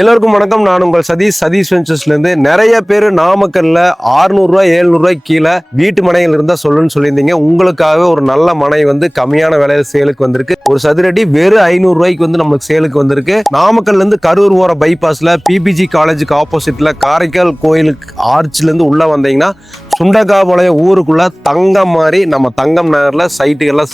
எல்லோருக்கும் வணக்கம். நான் உங்கள் சதீஷ். சதீஷ் வெஞ்சர்ஸ்லேருந்து நிறைய பேர் நாமக்கல்ல 600 ரூபாய் 700 ரூபாய் கீழே வீட்டு மனைகள் இருந்தால் சொல்லுன்னு சொல்லியிருந்தீங்க. உங்களுக்காகவே ஒரு நல்ல மனை வந்து கம்மியான விலையில் சேலுக்கு வந்திருக்கு. ஒரு சதுரடி வெறும் ஐநூறுரூவாய்க்கு வந்து நம்மளுக்கு சேலுக்கு வந்திருக்கு. நாமக்கல்லேருந்து கரூர் ஓர பைபாஸில் பிபிஜி காலேஜுக்கு ஆப்போசிட்டில் காரைக்கால் கோயிலுக்கு ஆர்ச்சிலேருந்து உள்ளே வந்தீங்கன்னா சுண்டக்காபாளைய ஊருக்குள்ள தங்கம் மாதிரி நம்ம தங்கம் நகரில் சைட்டுகள்லாம்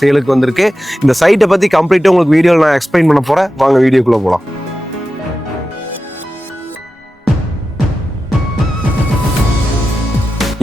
சேலுக்கு வந்திருக்கு. இந்த சைட்டை பற்றி கம்ப்ளீட்டாக உங்களுக்கு வீடியோவில் நான் எக்ஸ்பிளைன் பண்ண போகிறேன் வாங்க வீடியோக்குள்ளே போகலாம்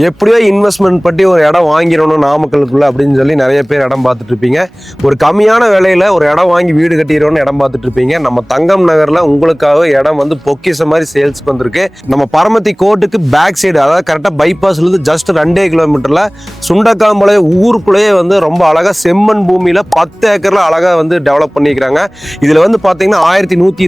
எப்படியோ இன்வெஸ்ட்மெண்ட் பற்றி ஒரு இடம் வாங்கிடணும் நாமக்கலுக்குள்ள அப்படின்னு சொல்லி நிறைய பேர் இடம் பார்த்துட்டு இருப்பீங்க. ஒரு கம்மியான விலையில ஒரு இடம் வாங்கி வீடு கட்டிடணும்னு இடம் பார்த்துட்டு இருப்பீங்க. நம்ம தங்கம் நகர்ல உங்களுக்காக இடம் வந்து பொக்கிச மாதிரி சேல்ஸ்க்கு வந்திருக்கு. நம்ம பரமத்தி கோர்ட்டுக்கு பேக் சைடு அதாவது கரெக்டாக பைபாஸ்ல இருந்து ஜஸ்ட் ரெண்டே கிலோமீட்டர்ல சுண்டக்காம்பாளைய ஊருக்குள்ளேயே வந்து ரொம்ப அழகா செம்மண் பூமியில பத்து ஏக்கர்ல அழகா வந்து டெவலப் பண்ணிக்கிறாங்க இதுல வந்து பாத்தீங்கன்னா ஆயிரத்தி நூத்தி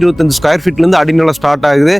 இருபத்தஞ்சு ஸ்கொயர் ஃபீட்ல இருந்து அடிநிலம் ஸ்டார்ட் ஆகுது.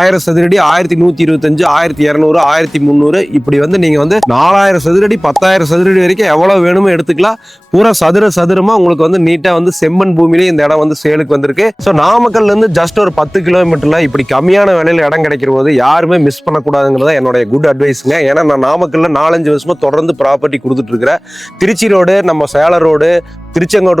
ஆயிரம் சதுரடி ஆயிரத்தி நூத்தி இருபத்தஞ்சு ஆயிரத்தி இரநூறு ஆயிரத்தி முந்நூறு இப்படி வந்து நீங்க வந்து நாலாயிரம் சதுரடி பத்தாயிரம் சதுரடி வரைக்கும் எவ்வளவு வேணுமோ எடுத்துக்கலாம். பூரா சதுர சதுரமா உங்களுக்கு வந்து நீட்டா வந்து செம்மண் பூமியிலே இந்த இடம் வந்து சேலுக்கு வந்திருக்கு. ஸோ நாமக்கல்ல இருந்து ஜஸ்ட் ஒரு பத்து கிலோமீட்டர்ல இப்படி கம்மியான விலையில இடம் கிடைக்கிற போது யாருமே மிஸ் பண்ணக்கூடாதுங்கிறத என்னுடைய குட் அட்வைஸுங்க ஏன்னா நான் நாமக்கல்ல நாலஞ்சு வருஷமா தொடர்ந்து ப்ராப்பர்ட்டி கொடுத்துட்டு இருக்கிறேன். திருச்சி ரோடு நம்ம சேலம் ரோடு திருச்செங்கோடு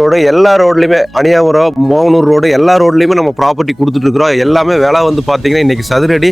ரோடு எல்லா ரோட்லையுமே அணியாபுரம் மோகனூர் ரோடு எல்லா ரோட்லையுமே நம்ம ப்ராப்பர்ட்டி கொடுத்துட்ருக்குறோம் எல்லாமே விலை வந்து பார்த்தீங்கன்னா இன்னைக்கு சதுரடி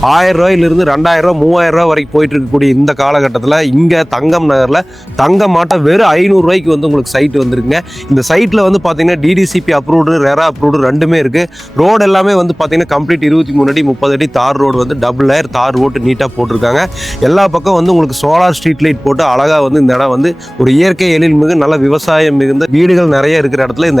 ஆயிரம் ரூபாயிலிருந்து ரெண்டாயிரம் ரூபா மூவாயிரம் ரூபா வரைக்கும் போயிட்டு இருக்கக்கூடிய இந்த காலகட்டத்தில் இங்கே தங்கம் நகரில் தங்கம் மாட்டம் வெறும் ஐநூறுரூவாய்க்கு வந்து உங்களுக்கு சைட் வந்துருக்குங்க. இந்த சைட்டில் வந்து பார்த்தீங்கன்னா டிடிசிபி அப்ரூவ்டு ரெரா அப்ரூவ்டு ரெண்டுமே இருக்குது ரோடு எல்லாமே வந்து பார்த்தீங்கன்னா கம்ப்ளீட் இருபத்தி மூணு அடி முப்பது அடி தார் ரோடு வந்து டபுள் லேயர் தார் ரோட்டு நீட்டாக போட்டிருக்காங்க. எல்லா பக்கம் வந்து உங்களுக்கு சோலார் ஸ்ட்ரீட் லைட் போட்டு அழகாக வந்து இந்த இடம் வந்து ஒரு இயற்கை எழில் மிகு நல்ல விவசாயம் மிகுந்த வீடுகள் நிறைய இருக்கிற இடத்துல இந்த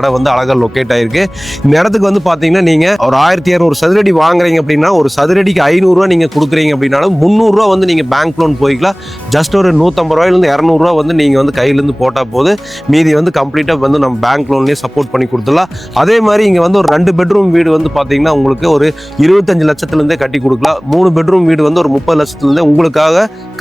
இடம் வந்து அழகாக லொக்கேட் ஆயிருக்கு. இந்த இடத்துக்கு வந்து பார்த்தீங்கன்னா நீங்கள் ஒரு ஆயிரத்தி இரநூறு சதுரடி வாங்குறீங்க அப்படின்னா ஒரு சதுரடிக்கு ஐநூறுரூவா நீங்கள் கொடுக்குறீங்க அப்படின்னாலும் முந்நூறுரூவா வந்து நீங்கள் பேங்க் லோன் போய்க்கலாம். ஜஸ்ட் ஒரு நூற்றம்பது ரூபாயிலேருந்து இரநூறுவா வந்து நீங்கள் வந்து கையிலேருந்து போட்டால் போது மீதி வந்து கம்ப்ளீட்டாக வந்து நம்ம பேங்க் லோன்லேயே சப்போர்ட் பண்ணி கொடுத்துடலாம். அதே மாதிரி இங்கே வந்து ஒரு ரெண்டு பெட்ரூம் வீடு வந்து பார்த்தீங்கன்னா உங்களுக்கு ஒரு இருபத்தஞ்சு லட்சத்துலேருந்தே கட்டி கொடுக்கலாம். மூணு பெட்ரூம் வீடு வந்து ஒரு முப்பது லட்சத்துலேருந்தே உங்களுக்காக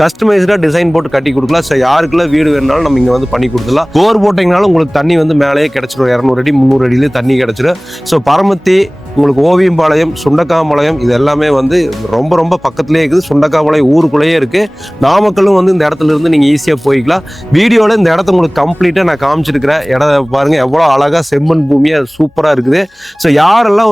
கஸ்டமைஸ்டாக டிசைன் போட்டு கட்டி கொடுக்கலாம். ஸோ யாருக்குள்ள வீடு வேணுனாலும் நம்ம இங்கே வந்து பண்ணி கொடுத்துடலாம். போர் போட்டிங்கனாலும் உங்களுக்கு தண்ணி வந்து மேலேயே கிடச்சிடும் இரநூறு அடி முந்நூறு அடியிலே தண்ணி கிடச்சிடும் ஸோ பரமத்தி உங்களுக்கு ஓவியம்பாளையம் சுண்டக்காம்பாளையம் இது எல்லாமே வந்து ரொம்ப ரொம்ப பக்கத்துலேயே இருக்குது. சுண்டக்காம்பாளையம் ஊருக்குள்ளேயே இருக்குது நாமக்கல்லும் வந்து இந்த இடத்துல இருந்து நீங்கள் ஈஸியாக போய்க்கலாம். வீடியோவில் இந்த இடத்த உங்களுக்கு கம்ப்ளீட்டாக நான் காமிச்சிருக்கிறேன். இடம் பாருங்கள் எவ்வளோ அழகாக செம்மண் பூமியாக சூப்பராக இருக்குது. ஸோ யாரெல்லாம்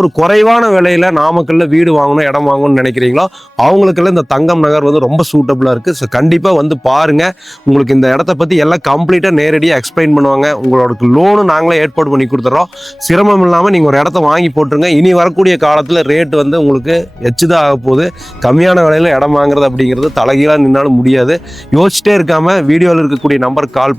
ஒரு குறைவான விலையில் நாமக்கல்ல வீடு வாங்கணும் இடம் வாங்கணும்னு நினைக்கிறீங்களோ அவங்களுக்கெல்லாம் இந்த தங்கம் நகர் வந்து ரொம்ப சூட்டபுளாக இருக்குது ஸோ கண்டிப்பாக வந்து பாருங்கள் உங்களுக்கு இந்த இடத்த பற்றி எல்லாம் கம்ப்ளீட்டாக நேரடியாக எக்ஸ்பிளைன் பண்ணுவாங்க. உங்களோட லோனும் நாங்களே ஏற்பாடு பண்ணி கொடுத்துறோம். சிரமம் இல்லாமல் நீங்கள் ஒரு இடத்த வாங்கி போட்டுருங்க. இனி வரக்கூடிய காலத்தில் ரேட் வந்து உங்களுக்கு எச்சுதான் ஆக போகுது. கம்மியான விலையில் இடம் வாங்குறது அப்படிங்கிறது தலைகீழாக நின்னாலும் முடியாது. யோசிச்சிட்டே இருக்காம வீடியோவில் இருக்கக்கூடிய நம்பருக்கு கால்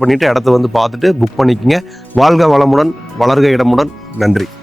பண்ணிவிட்டு இடத்த வந்து பார்த்துட்டு புக் பண்ணிக்கோங்க. வாழ்க வளமுடன் வளர்க இடமுடன். நன்றி.